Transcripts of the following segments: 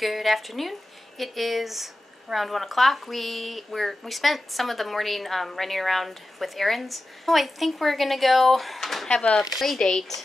Good afternoon. It is around one o'clock. We were we spent some of the morning um, running around with errands. Oh, I think we're gonna go have a play date.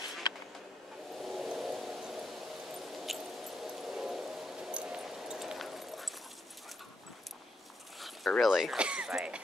Really? Right.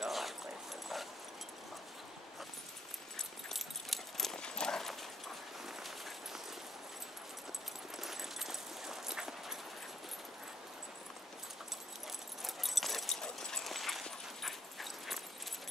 Go a lot of places.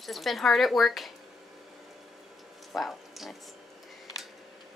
Just been hard at work. Wow, that's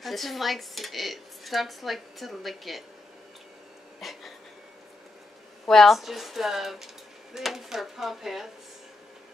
Hudson likes it. Ducks like to lick it. well, It's just a thing for paw pads.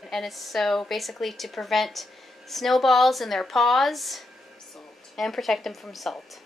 and it's so basically to prevent snowballs in their paws Salt. and protect them from salt.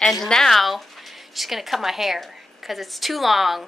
And now she's gonna cut my hair because it's too long.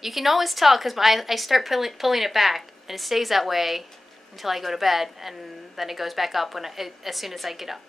You can always tell because I, I start pulling, pulling it back and it stays that way until I go to bed and then it goes back up when I, as soon as I get up.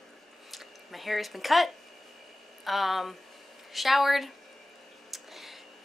My hair has been cut, um, showered,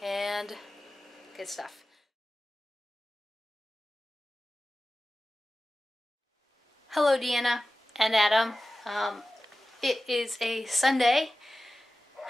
and good stuff. Hello, Deanna and Adam. Um, it is a Sunday.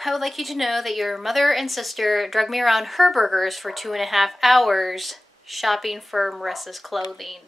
I would like you to know that your mother and sister drug me around Herberger's for two and a half hours shopping for Marissa's clothing.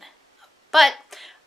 But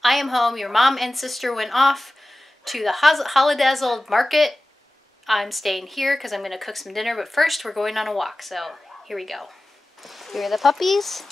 I am home. Your mom and sister went off to the Holidazzle market. I'm staying here because I'm going to cook some dinner. But first, we're going on a walk. So here we go. Here are the puppies.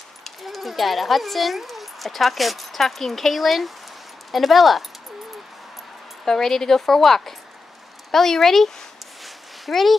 We got a Hudson, a talking, talking Kaylin, and a Bella. About ready to go for a walk. Bella, you ready? You ready?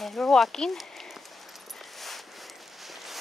And we're walking.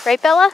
Right, Bella?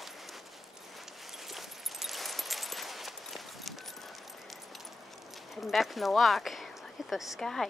Heading back from the walk. Look at the sky.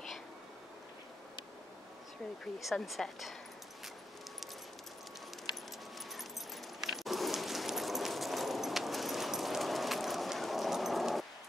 It's a really pretty sunset.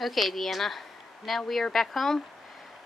Okay, Deanna. Now we are back home.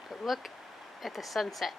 But look at the sunset.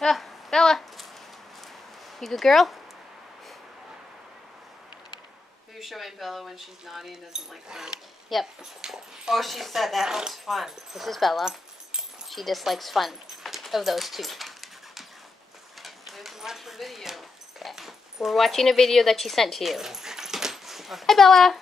Oh, Bella. You good girl? Are you showing Bella when she's naughty and doesn't like fun? Yep. Oh, she said that looks fun. This is Bella. She dislikes fun of those two. You have to watch the video. Okay. We're watching a video that she sent to you. Hi, Bella.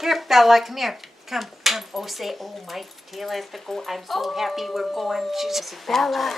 Here, Bella, come here. Come, come. Oh, say, oh, my tail has to go. I'm so happy we're going. She's Bella.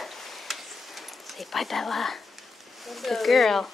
Say bye, Bella. Good girl.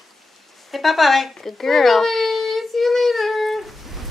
Say bye-bye. Good girl. Bye. See you later.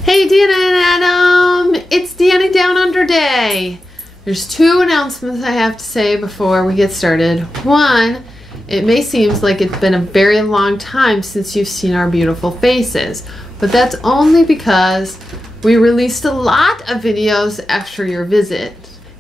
Hey, Deanna and Adam. It's Deanna Down Under Day. There's two announcements I have to say before we get started. One, it may seem like it's been a very long time since you've seen our beautiful faces, but that's only because we released a lot of videos after your visit,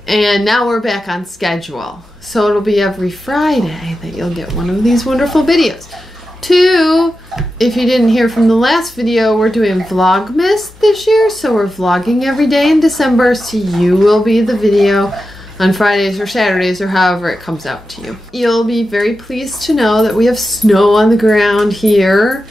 and now we're back on schedule. So it'll be every Friday that you'll get one of these wonderful videos. Two, if you didn't hear from the last video, we're doing Vlogmas this year, so we're vlogging every day in December, so you will be the video on Fridays or Saturdays or however it comes out to you. You'll be very pleased to know that we have snow on the ground here,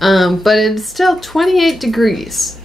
um, but it's still 28 degrees,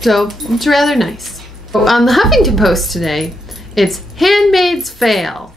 so it's rather nice. On the Huffington Post today, it's Handmaid's Fail.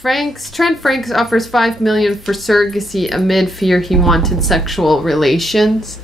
Frank's Trent Franks offers five million for surrogacy amid fear he wanted sexual relations.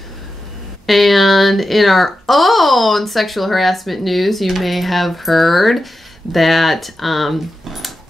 And in our own sexual harassment news, you may have heard that um,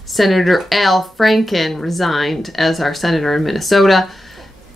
Senator Al Franken resigned as our senator in Minnesota.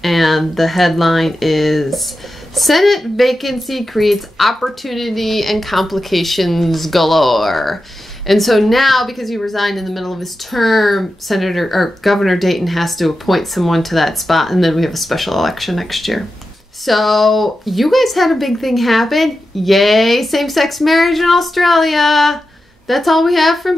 And the headline is Senate vacancy creates opportunity and complications galore. And so now, because he resigned in the middle of his term, Senator or Governor Dayton has to appoint someone to that spot, and then we have a special election next year. So you guys had a big thing happen. Yay, same-sex marriage in Australia. That's all we have from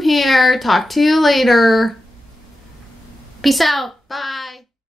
here. Talk to you later. Peace out. Bye.